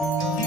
な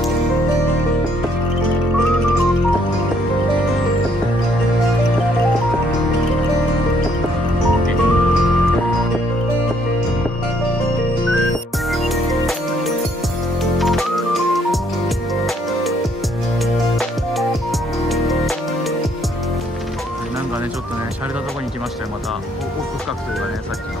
奥深くというかねさっきの。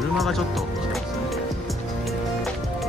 車がちょっと来てますね。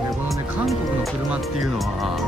でこのね韓国の車っていうのは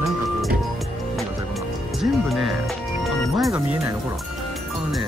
なんかこういいかそれこ全部ねあの前が見えないのほら。あのね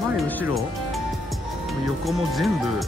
前後ろ横も全部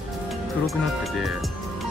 黒くなってて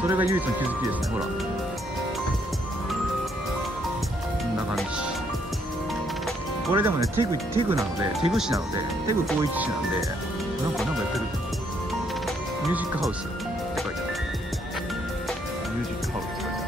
それが唯一の気づきですねほら。これでもねテグテグなのでテグ市なのでテグ広域市なんでなんかなんかやってる。ミュージックハウスって書いてある。ミュージックハウスって書いてあ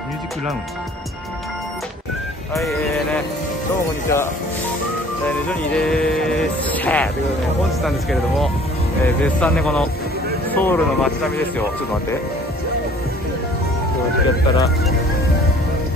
る。ミュージックラウンジ。はいえーね。どうもこんにちは。えーねジョニーでーすということで、ね、本日なんですけれども、えー絶賛ねこのソウルの街並みですよ。ちょっと待って。こうやってやったらあ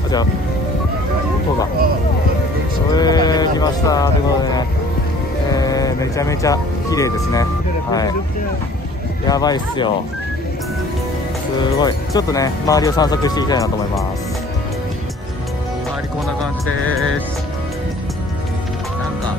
じゃあ音が。それ来ました。ということでね、えーめちゃめちゃ綺麗ですね。はい。やばいっすよ。すごい。ちょっとね周りを散策していきたいなと思います。周りこんな感じです。なんか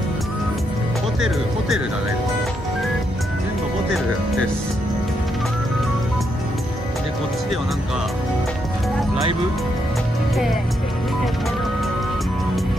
ホテルホテルだね全部ホテルです。でこっちではなんかライブ？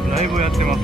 ライブをやってます。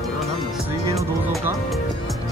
これはなんだ？水泳の銅像か？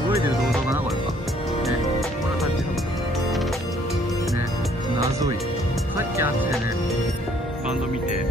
泳いでる銅像かなこれは？ね。これはタッチのね。謎い。さっきあっちでね。バンド見て。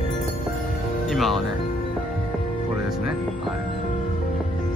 今はねね。は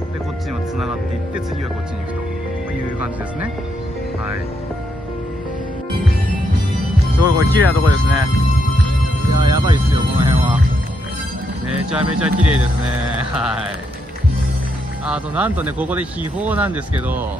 い。でこっちにもつながっていって次はこっちに行くと。いう感じですね。はい。すごいこれ綺麗なとこですね。いややばいっすよこの辺は。めちゃめちゃ綺麗ですね。はい。あとなんとねここで秘宝なんですけど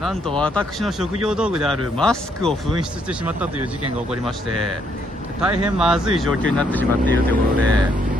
なんと私の職業道具であるマスクを紛失してしまったという事件が起こりまして大変まずい状況になってしまっているということで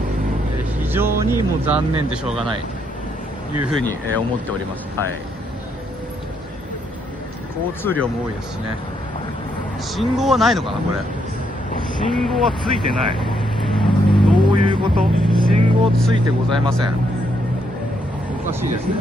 常にもう残念でしょうがないというふうにえー思っております。はい。交通量も多いですしね。信号はないのかなこれ。信号はついてない。どういうこと？信号ついてございません。おかしいですね。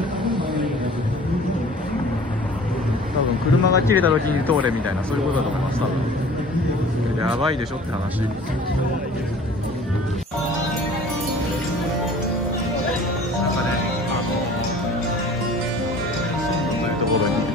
多分車が切れた時に通れみたいなそういうことだと思います多分。やばいでしょって話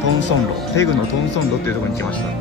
トンソンロテグのトンソンロっていうところに来ました。は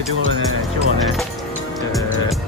い、ということでね、今日はね、えー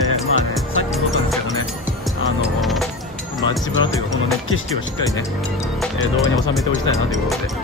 えーまあね、さっきもそうなんですけどね、あの街ブラというか、このね、景色をしっかりね、えー動画に収めておきたいなということで、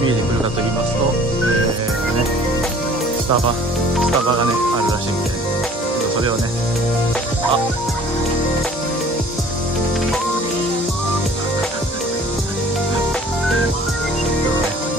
見えてくるかと言いますとえー、ねスタバスタバがねあるらしいんでそれをねあ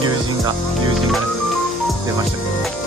友人が友人がね出ましたけど。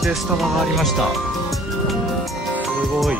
じでスタバがありました。すごい。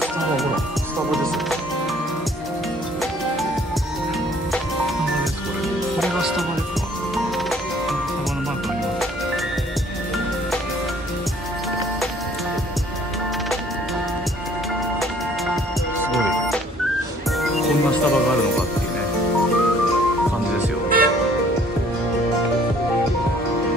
スタバほらスタバですこれこれがスタバですか？スタバのマークあります。すごい。こんなスタバがあるのかっていうね感じですよ。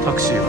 タクシーが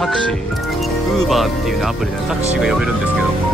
タクシーウーバーっていうねアプリで、ね、タクシーが呼べるんですけども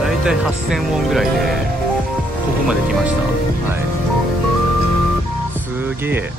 大体8000ウォンぐらいでここまで来ました。はい。すげえ。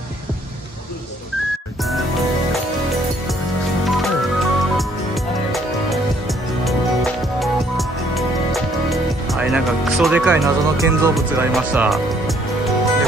はいなんかクソでかい謎の建造物がありました。で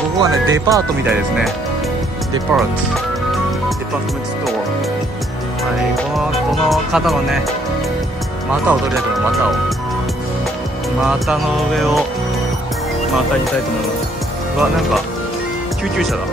ここはねデパートみたいですね。デパート。デパートメントストアはいこの方のね股を取りたくの股を。股の上を股にたいと思います。うわなんか救急車だ。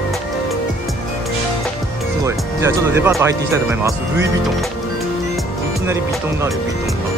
すごい。じゃあちょっとデパート入っていきたいと思います。ルイ・ヴィトン。いきなりヴィトンがあるよヴィトンが。い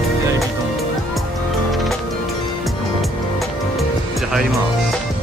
きなりヴィトン。じゃあ入ります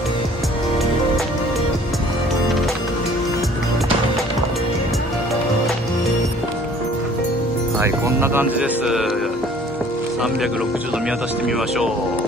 はいこんな感じです。360度見渡してみましょ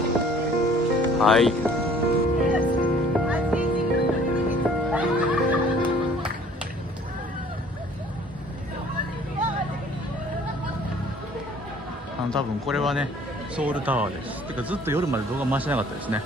う。はい。あの多分これはねソウルタワーです。てかずっと夜まで動画回してなかったですね。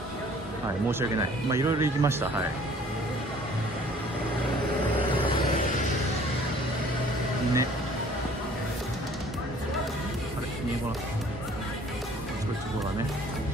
はい申し訳ない。まあいろいろ行きました。はい。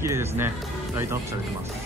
綺麗ですね。ライトアップされてます。